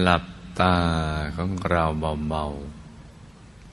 หลับตาของเราเบา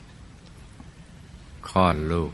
ๆคลอดลูก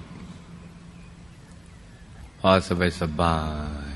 พอสบายสบาย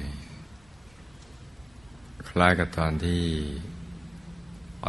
คล้ายกับตอนที่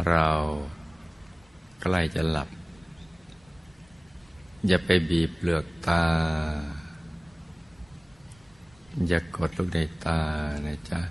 เราใกล้จะหลับ อย่าไปบีบเปลือกตา อย่ากดลูกในตานะจ๊ะ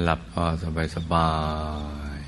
หลับพอสบายสบาย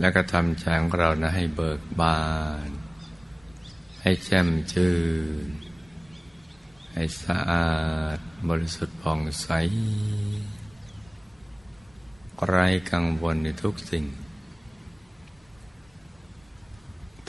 แล้วก็ทำใจของเรานะให้เบิกบาน ให้แจ่มชื่น ให้สะอาดบริสุทธิ์ผ่องใส ไร้กังวลในทุกสิ่ง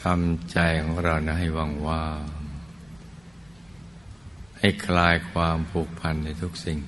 ทำใจของเรานะให้ว่างว่างให้คลายความผูกพันในทุกสิ่ง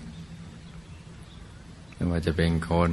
ไม่ว่าจะเป็นคน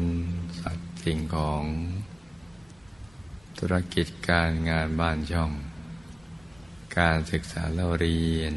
สัตว์สิ่งของ ธุรกิจการงานบ้านช่อง การศึกษาเล่าเรียน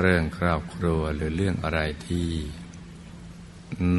เรื่องครอบครัวหรือเรื่องอะไรที่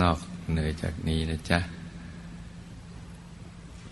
นอกเหนือจากนี้นะจ๊ะ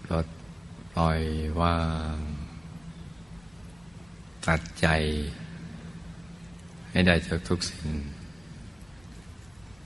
ลดปล่อยว่างตัดใจ ให้ได้จากทุกสิ่ง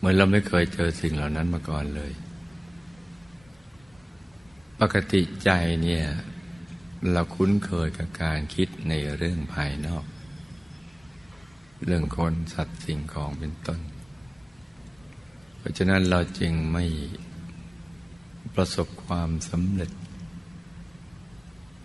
มือนเราไม่เคยเจอสิ่งเหล่านั้นมาก่อนเลย ปกติใจเนี่ย เราคุ้นเคยกับการคิดในเรื่องภายนอก เรื่องคนสัตว์สิ่งของเป็นต้น เพราะฉะนั้นเราจึงไม่ประสบความสำเร็จ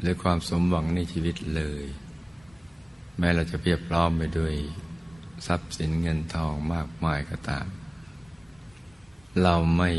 หรือความสมหวังในชีวิตเลย แม้เราจะเพียบพร้อมไปด้วยทรัพย์สินเงินทองมากมายก็ตาม เราไม่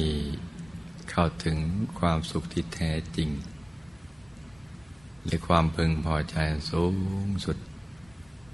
เข้าถึงความสุขที่แท้จริง หรือความพึงพอใจสูงสุด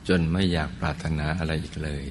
จนไม่อยากปรารถนาอะไรอีกเลย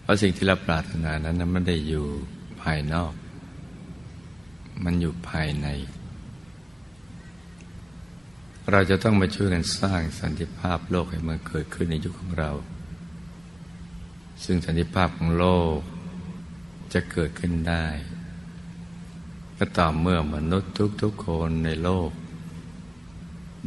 เพราะสิ่งที่เราปรารถนานั้นไม่ได้อยู่ภายนอก มันอยู่ภายใน เราจะต้องมาช่วยกันสร้างสันติภาพโลกให้มันเกิดขึ้นในยุคของเรา ซึ่งสันติภาพของโลก จะเกิดขึ้นได้ ก็ต่อเมื่อมนุษย์ทุกๆคนในโลก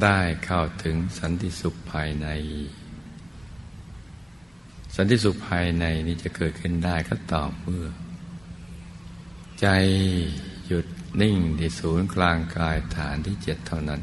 ได้เข้าถึงสันติสุขภายใน สันติสุขภายในนี้จะเกิดขึ้นได้ก็ต่อเมื่อ ใจหยุดนิ่งที่ศูนย์กลางกายฐานที่เจ็ดเท่านั้น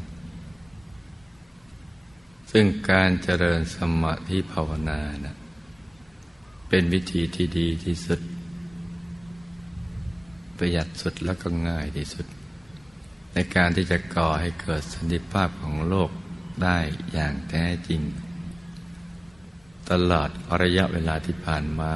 ซึ่งการเจริญสมาธิภาวนานะเป็นวิธีที่ดีที่สุด ประหยัดสุดแล้วก็ง่ายที่สุด ในการที่จะก่อให้เกิดสันติภาพของโลกได้อย่างแท้จริง ตลอดระยะเวลาที่ผ่านมา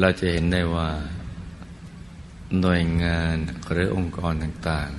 เราจะเห็นได้ว่า หน่วยงานหรือองค์กรต่าง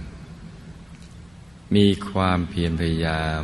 ๆ มีความเพียรพยายาม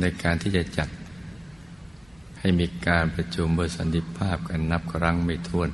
ในการที่จะจัด ให้มีการประชุมเบอร์สันติภาพกันนับครั้งไม่ถ้วน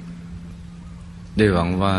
ด้หวังว่า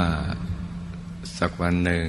สักวันหนึ่ง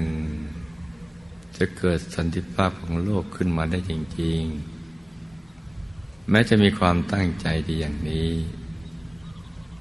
จะเกิดสันติภาพของโลกขึ้นมาได้จริง ๆ แม้จะมีความตั้งใจดีอย่างนี้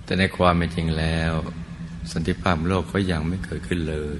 แต่ในความเป็นจริงแล้ว สันติภาพโลกก็ยังไม่เกิดขึ้นเลย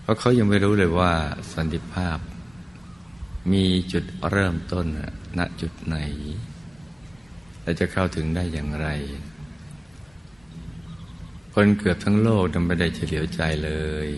เพราะเขายังไม่รู้เลยว่าสันติภาพ มีจุดเริ่มต้นณจุดไหน และจะเข้าถึงได้อย่างไร คนเกือบทั้งโลกนั้นไม่ได้เฉลียวใจเลย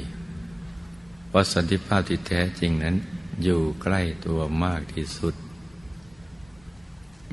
ว่าสันติภาพที่แท้จริงนั้น อยู่ใกล้ตัวมากที่สุด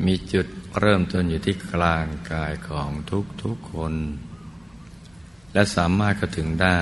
มีจุดเริ่มต้นอยู่ที่กลางกายของทุกทุกคน และสามารถเข้าถึงได้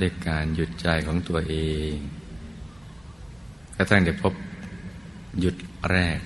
ด้วยการหยุดใจของตัวเองกระทั่งได้พบหยุดแรก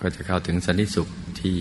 ก็จะเข้าถึงสันติสุขที่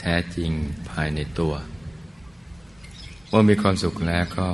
แท้จริงภายในตัวเมื่อมีความสุขแล้วก็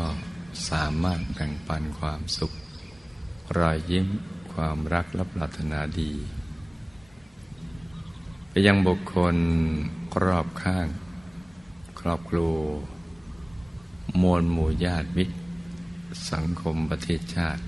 สามารถแบ่งปันความสุข รอยยิ้มความรักและปรารถนาดี ไปยังบุคคลรอบข้าง ครอบครัวมวลหมู่ญาติมิตร สังคมประเทศชาติ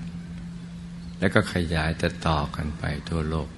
และก็ขยายแต่ต่อกันไปทั่วโลก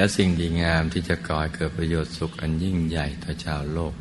และสิ่งดีงามที่จะก่อให้เกิดประโยชน์สุขอันยิ่งใหญ่ต่อชาวโลก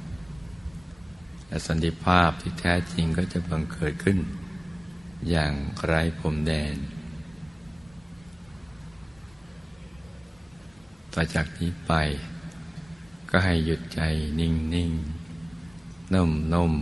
และสันติภาพที่แท้จริงก็จะบังเกิดขึ้น อย่างไร้ผมแดน ต่อจากนี้ไป ก็ให้หยุดใจนิ่งนิ่งนุ่มนุ่ม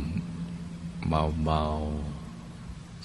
เบาเบา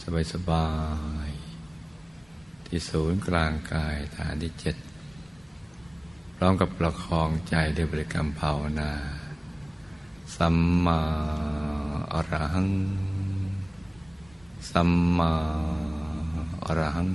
สบายสบายที่ศูนย์กลางกายฐานที่เจ็ด ร้อมกับประคองใจด้วยบริกรรมภาวนา สัมมาอรหัง สัมมาอรหัง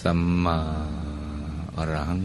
สัมมาอรหัง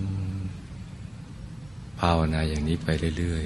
ภาวนาอย่างนี้ไปเรื่อย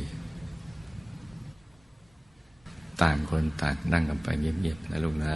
ๆ ต่างคนต่างนั่งกันไปเงียบ ๆ นะลูกนะ